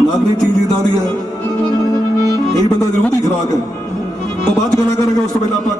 ਨਾਗਰੀ ਚੀਜ਼ ਇਦਾਂ ਦੀ ਹੈ। ਕਈ ਬੰਦਾ ਜ਼ਰੂਰ ਦੀ ਖਰਾਕ ਹੈ। ਉਹ ਬਾਅਦ ਗੱਲਾਂ ਕਰਾਂਗੇ, ਉਸ ਤੋਂ ਪਹਿਲਾਂ ਆਪਾਂ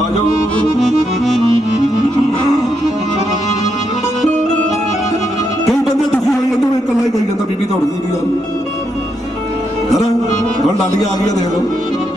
ਆ ਜਾਓ। ਕਈ ਬੰਦੇ ਦੁਖੀ ਹੋਈ ਜਾਂਦੇ ਨੇ ਇਕੱਲਾ ਹੀ ਕਹੀ ਜਾਂਦਾ, ਬੀਬੀ ਦੌੜਦੀ ਨਹੀਂ ਯਾਰ ਹਨਾ? ਹੁਣ ਲਾਲੀਆਂ ਆ ਗਈਆਂ, ਦੇਖ ਲਓ।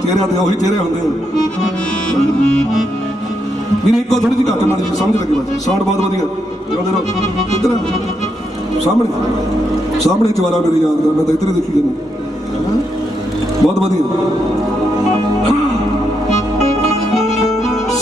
ਚਿਹਰਿਆਂ ਤੇ ਉਹੀ ਚਿਹਰੇ ਹੁੰਦੇ ਆ। ਵੀਰੇ, ਇੱਕੋ ਥੋੜੀ ਜਿਹੀ ਘੱਟ ਮਾਰੀ ਸਮਝ ਲੱਗੀ ਬਸ ਸਾਊਂਡ ਬਹੁਤ ਵਧੀਆ। ਜਿਉਂਦੇ ਰਹੋ ਸਾਹਮਣੇ ਸਾਹਮਣੇ ਚਵਾਰਾ ਮੇਰੀ ਯਾਦ ਕਰ ਮੈਂ ਤਾਂ ਇੱਧਰ ਦੇਖੀ ਜਾਂਦਾ ਬਹੁਤ ਵਧੀਆ।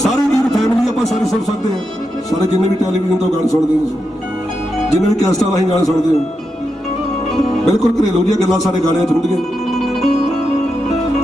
ਸਾਰੇ ਵੀਰ ਫੈਮਿਲੀ ਆਪਾਂ ਸਾਰੇ ਸੁਣ ਸਕਦੇ ਹਾਂ। ਸਾਰੇ ਜਿੰਨੇ ਵੀ ਟੈਲੀਵਿਜ਼ਨ ਤੋਂ ਗਾਣੇ ਸੁਣਦੇ ਹੋ ਜਿੰਨੇ ਵੀ ਕੈਸਟਾਂ ਰਾਹੀਂ ਗਾਣੇ ਸੁਣਦੇ ਹੋ। ਬਿਲਕੁਲ ਘਰੇਲੂ ਜਿਹੀਆਂ ਗੱਲਾਂ ਸਾਡੇ ਗਾਣਿਆਂ 'ਚ ਹੁੰਦੀਆਂ।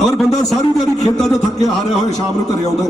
ਔਰ ਬੰਦਾ ਸਾਰੀ ਦਿਹਾੜੀ ਖੇਤਾਂ 'ਚ ਥੱਕਿਆ, ਹਾਰਿਆ ਹੋਇਆ, ਸ਼ਾਮ ਨੂੰ ਘਰੇ ਆਉਂਦਾ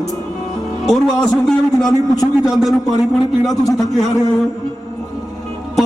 ਉਹਨੂੰ ਆਸ ਹੁੰਦੀ ਹੈ ਵੀ ਜਨਾਨੀ ਪੁੱਛੂਗੀ ਜਾਂਦੇ ਨੂੰ, ਪਾਣੀ ਪੂਣੀ ਪੀਣਾ ਤੁਸੀਂ, ਥੱਕੇ ਹਾਰੇ ਆਏ ਹੋ?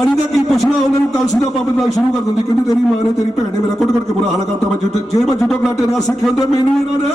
ਪਾਣੀ ਦਾ ਕੀ ਪੁੱਛਣਾ ਉਹਨਾਂ ਨੂੰ ਕਲਸੀ ਦਾ ਪੰਪ ਨਾਲ ਸ਼ੁਰੂ ਕਰ ਦਿੰਦੀ ਕਹਿੰਦੀ ਤੇਰੀ ਮਾਂ ਨੇ ਤੇਰੀ ਭੈਣ ਨੇ ਮੇਰਾ ਕੁੱਟ ਕੁੱਟ ਕੇ ਬੁਰਾ ਹਾਲ ਕਰਤਾ ਮੈਂ ਜੁੱਟ ਜੇ ਮੈਂ ਜੁੱਟੋ ਕਲਾਟੇ ਨਾਲ ਸਿੱਖੇ ਹੁੰਦੇ ਮੈਨੂੰ ਇਹਨਾਂ ਨੇ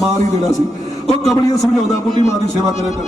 ਮਾਰ ਹੀ ਦੇਣਾ ਸੀ। ਉਹ ਕਬਲੀਆਂ ਸਮਝਾਉਂਦਾ ਬੁੱਢੀ ਮਾਂ ਦੀ ਸੇਵਾ ਕਰਿਆ ਕਰ।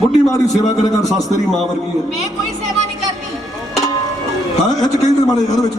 ਬੁੱਢੀ ਮਾਂ ਦੀ ਸੇਵਾ ਕਰਿਆ ਕਰ ਸੱਸ ਤੇਰੀ ਮਾਂ ਵਰਗੀ ਹੈ। ਮੈਂ ਕੋਈ ਸੇਵਾ ਨਹੀਂ ਕਰਦੀ। ਹਾਂ ਇਹ ਚ ਕਹਿੰਦੇ ਮਾੜੇ ਇਹਦੇ ਵਿੱਚ।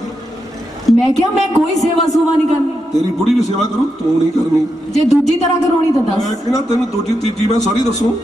ਮੈਂ ਕਿਹਾ ਮੈਂ ਕੋਈ ਸੇਵਾ ਸੁਵਾ ਨਹੀਂ ਕਰਨੀ। ਤੇਰੀ ਬੁੱਢੀ ਦੀ ਸੇਵਾ ਕਰੂ ਤੂੰ ਨਹੀਂ ਕਰਨੀ। ਜੇ ਦੂਜੀ ਤਰ੍ਹਾਂ ਕਰਾਉਣੀ ਤਾਂ ਦੱਸ। ਮੈਂ ਕਹਿੰਦਾ ਤੈਨੂੰ ਦੂਜੀ ਤੀਜੀ ਮੈਂ ਸਾਰੀ ਦੱਸੂ।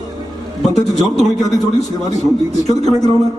ਬੰਦੇ 'ਚ ਜ਼ਰੂਰਤ ਹੋਣੀ ਚਾਹੀਦੀ ਥੋੜੀ ਸੇਵਾ ਨਹੀਂ ਹੁੰਦੀ। ਤੇ ਕਿਵੇਂ ਕਰਾਉਣਾ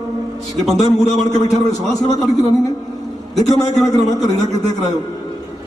ਜੇ ਬੰਦਾ ਮੂਰਾ ਬਣ ਕੇ ਬੈਠਾ ਰਵੇ ਸਵਾਹ ਸੇਵਾ ਕਰੀ ਜਨਾਨੀ ਨੇ। ਦੇਖੋ ਮੈਂ ਕਿਵੇਂ ਕਰਾਉਣਾ ਘਰੇ ਜਾ ਕਿੱਦਾਂ ਕਰਾਇਓ।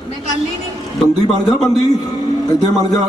ਮੈਂ ਕੱਲ ਹੀ ਨਹੀਂ। ਬੰਦੀ ਬਣ ਜਾ ਬੰਦੀ। ਏਦਾਂ ਬਣ ਜਾ।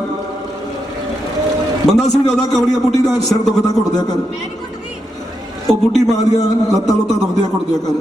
ਬੰਦਾ ਸਮਝਾਉਂਦਾ ਕਵੜੀਆ ਬੁੱਢੀ ਦਾ ਸਿਰ ਦੁਖਦਾ ਘੁੱਟ ਦਿਆ ਕਰ। ਮੈਂ ਨਹੀਂ ਕੁੱਟਦੀ ਉਹ ਬੁੱਢੀ ਮਾਂ ਦੀਆਂ ਲੱਤਾਂ ਲੁੱਤਾਂ ਦੁਖਦੀਆਂ ਘੁੱਟ ਦਿਆ ਕਰ।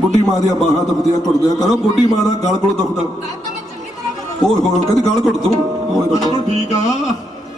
ਬੁੱਢੀ ਮਾਂ ਦੀਆਂ ਬਾਹਾਂ ਦੁਖਦੀਆਂ ਘੁੱਟ ਦਿਆ ਕਰ। ਉਹ ਬੁੱਢੀ ਮਾਂ ਦਾ ਗਲ ਗੁਲ ਦੁਖਦਾ। ਗੱਲ ਤਾਂ ਮੈਂ ਚੰਗੀ ਤਰ੍ਹਾਂ ਕਰੂੰ ਓਏ ਹੋਏ ਕਹਿੰਦੀ ਗਲ ਘੁੱਟ ਤੂੰ ਓਏ ਠੀਕ ਆ।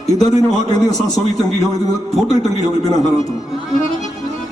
ਇਦਾਂ ਦੀ ਨੋਹਾ ਕਹਿੰਦੀ ਸੱਸ ਵੀ ਚੰਗੀ ਹੋਵੇ ਤੇ ਫੋਟੋ ਹੀ ਟੰਗੀ ਹੋਵੇ ਬਿਨਾਂ ਹਾਰਾਂ ਤੋਂ।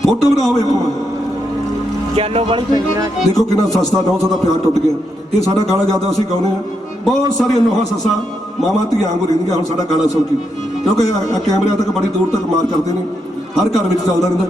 ਫੋਟੋ ਬਣਾ ਹੋਵੇ ਆਪਾਂ ਜੈਲੋ ਵਾਲੀ ਨਾ ਦੇਖੋ ਕਿੰਨਾ ਸਸਤਾ ਨੌ ਦਾ ਪਿਆਰ ਟੁੱਟ ਗਿਆ। ਇਹ ਸਾਡਾ ਗਾਣਾ ਜ਼ਿਆਦਾ ਅਸੀਂ ਗਾਉਂਦੇ ਆ ਬਹੁਤ ਸਾਰੀਆਂ ਨੋਹਾਂ ਸੱਸਾਂ ਮਾਵਾਂ ਧੀਆਂ ਵਾਂਗੂ ਰਹਿੰਦੀਆਂ ਹੁਣ ਸਾਡਾ ਗਾਣਾ ਸੁਣ ਕੇ। ਕਿਉਂਕਿ ਆ ਕੈਮਰਿਆਂ ਤੱਕ ਬੜੀ ਦੂਰ ਤੱਕ ਮਾਰ ਕਰਦੇ ਨੇ। ਹਰ ਘਰ ਵਿੱਚ ਚੱਲਦਾ ਰਹਿੰਦਾ।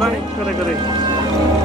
ਕਦੇ ਕਦੇ ਬੈਠੀ